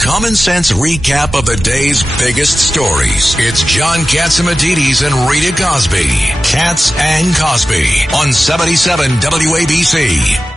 common sense recap of the day's biggest stories. It's John Catsimatidis and Rita Cosby. Cats and Cosby on 77 WABC.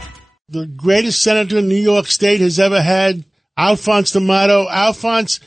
The greatest senator in New York State has ever had, Alphonse D'Amato. Alphonse,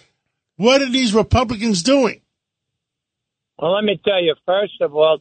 what are these Republicans doing? Well, let me tell you, first of all,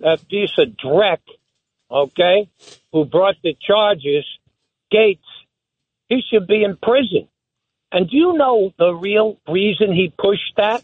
that piece of dreck, okay, who brought the charges, Gates, he should be in prison. And do you know the real reason he pushed that?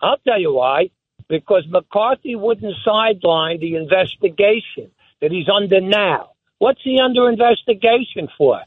I'll tell you why. Because McCarthy wouldn't sideline the investigation that he's under now. What's he under investigation for?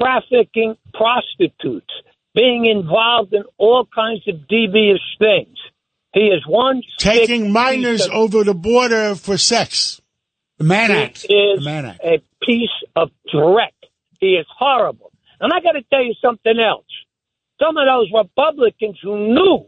Trafficking prostitutes, being involved in all kinds of devious things. He is one taking minors of, over the border for sex. The Mann Act. Is the Mann Act. a piece of dreck. He is horrible. And I got to tell you something else. Some of those Republicans who knew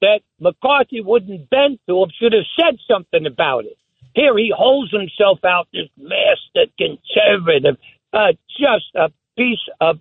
that McCarthy wouldn't bend to him should have said something about it. Here he holds himself out, this master conservative, uh, just a piece of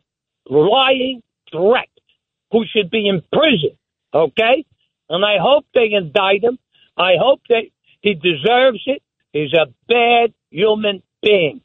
lying threat who should be in prison. Okay? And I hope they indict him. I hope that he deserves it. He's a bad human being.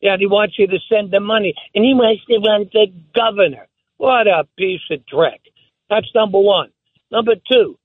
Yeah, he wants you to send the money, and he wants to run for governor. What a piece of dreck. That's number one. Number two,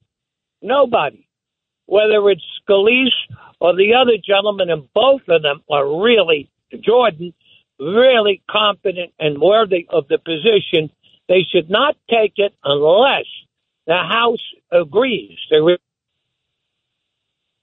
nobody, whether it's Scalise or the other gentleman, and both of them are really, Jordan, really competent and worthy of the position. They should not take it unless the House agrees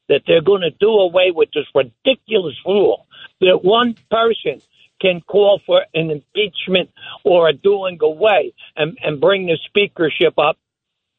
that they're going to do away with this ridiculous rule that one person can call for an impeachment or a doing away and, and bring the speakership up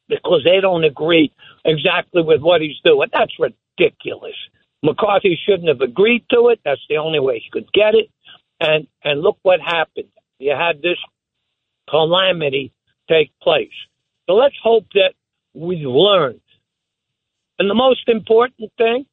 because they don't agree exactly with what he's doing. That's ridiculous. McCarthy shouldn't have agreed to it. That's the only way he could get it. And and look what happened. You had this calamity take place. So let's hope that we've learned. And the most important thing,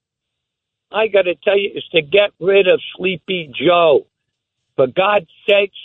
I got to tell you, is to get rid of Sleepy Joe. For God's sakes,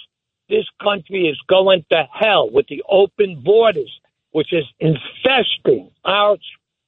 this country is going to hell with the open borders, which is infesting our,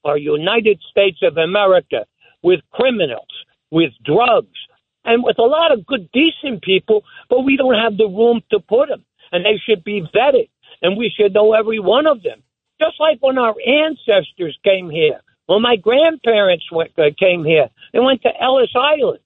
our United States of America with criminals, with drugs, and with a lot of good, decent people, but we don't have the room to put them. And they should be vetted and we should know every one of them. Just like when our ancestors came here, when my grandparents went, uh, came here, they went to Ellis Island.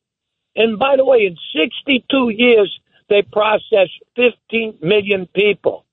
And by the way, in 62 years, they processed 15 million people.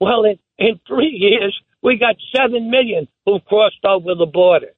Well, in, in three years, we got 7 million who crossed over the border.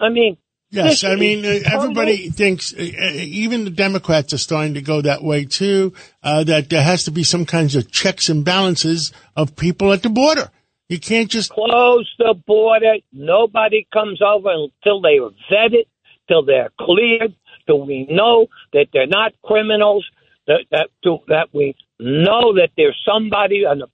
I mean, Yes, I mean uh, everybody thinks, uh, uh, even the Democrats are starting to go that way too. Uh, that there has to be some kinds of checks and balances of people at the border. You can't just close the border. Nobody comes over until they are vetted, till they're cleared, till we know that they're not criminals. That that to, that we know that there's somebody and a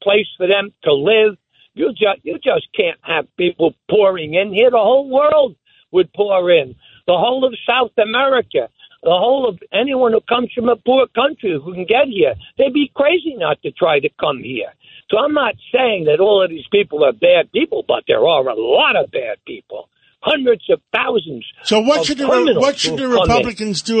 place for them to live. You just you just can't have people pouring in here. The whole world would pour in. The whole of South America, the whole of anyone who comes from a poor country who can get here, they'd be crazy not to try to come here. So I'm not saying that all of these people are bad people, but there are a lot of bad people. Hundreds of thousands. So what should the what should the Republicans do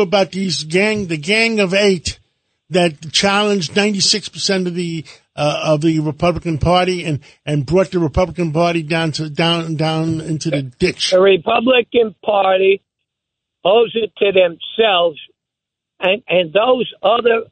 about these gang, the gang of eight that challenged 96 percent of the uh, of the Republican Party and, and brought the Republican Party down to down down into the ditch. The Republican Party owes it to themselves, and and those other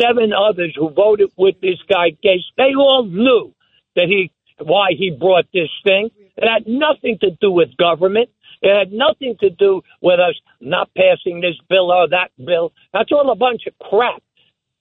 seven others who voted with this guy Gaetz, they all knew that he why he brought this thing. It had nothing to do with government. It had nothing to do with us not passing this bill or that bill. That's all a bunch of crap.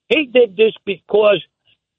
He did this because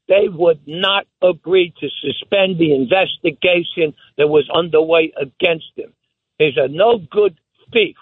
they would not agree to suspend the investigation that was underway against him. He's a no good thief.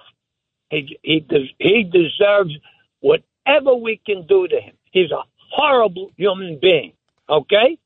He, he, he deserves whatever we can do to him. He's a horrible human being. Okay?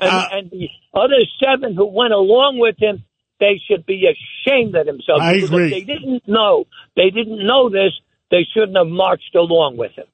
And, uh, and the other seven who went along with him, they should be ashamed of themselves. I agree. If they didn't know, they didn't know this, they shouldn't have marched along with him.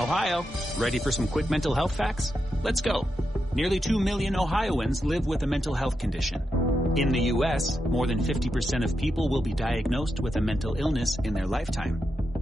Ohio, ready for some quick mental health facts? Let's go. nearly 2 million Ohioans live with a mental health condition. In the U.S., more than 50% of people will be diagnosed with a mental illness in their lifetime.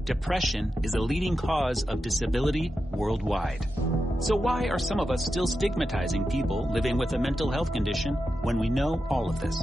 Depression is a leading cause of disability worldwide. So why are some of us still stigmatizing people living with a mental health condition when we know all of this?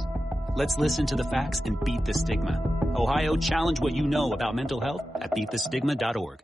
Let's listen to the facts and beat the stigma. Ohio, challenge what you know about mental health at beatthestigma.org.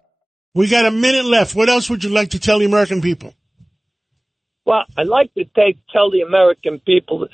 We got a minute left. What else would you like to tell the American people? Well, I'd like to take tell the American people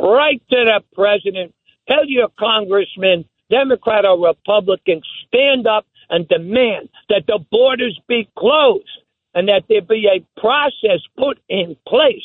right to the president, tell your congressman, Democrat or Republican, stand up and demand that the borders be closed and that there be a process put in place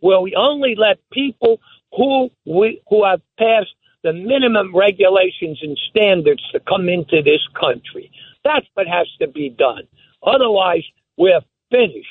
where we only let people who we who have passed the minimum regulations and standards to come into this country. That's what has to be done. Otherwise, we're finished.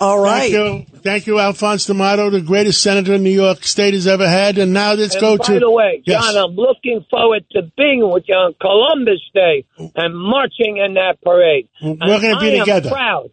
All right. Thank you, Thank you Alphonse D'Amato, the greatest senator New York State has ever had. And now let's and go by to. By the way, John, yes. I'm looking forward to being with you on Columbus Day and marching in that parade. We're going to be I together. Am proud.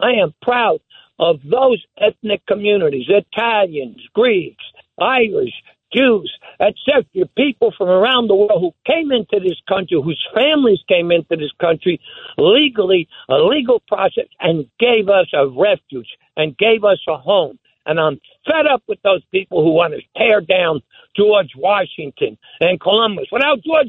I am proud of those ethnic communities, Italians, Greeks, Irish, Jews, etc., people from around the world who came into this country, whose families came into this country legally, a legal process, and gave us a refuge and gave us a home. And I'm fed up with those people who want to tear down George Washington and Columbus. Without George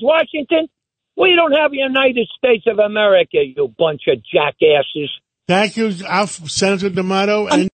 Washington, we don't have the United States of America, you bunch of jackasses. Thank you, Senator D'Amato. And um,